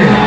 here.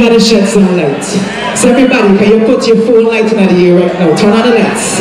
We gotta shed some light. So everybody, can you put your full light in the air right now? Turn on the lights.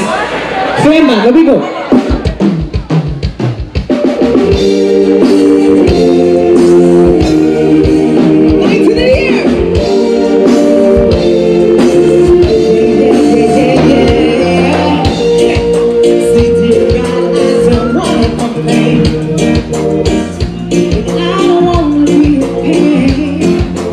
Fame man, let me go.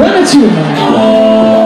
One or two.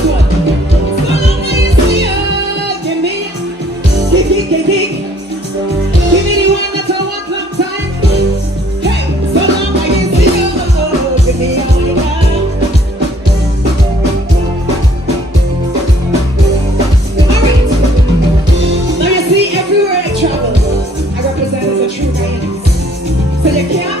So you count.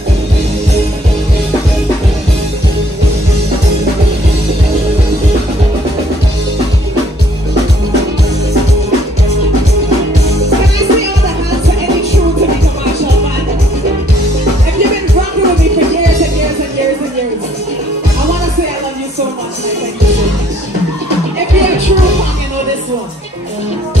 this one.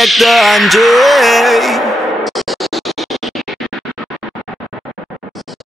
Selector Andre